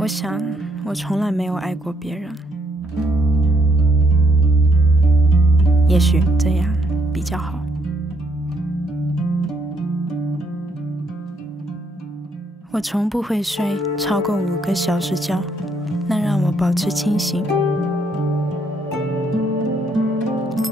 我想，我从来没有爱过别人。也许这样比较好。我从不会睡超过五个小时觉，那让我保持清醒。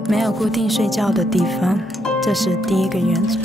没有固定睡觉的地方，这是第一个原则。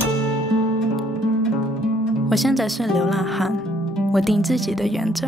我现在是流浪汉，我定自己的原则。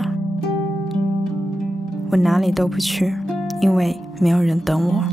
我哪里都不去，因为没有人等我。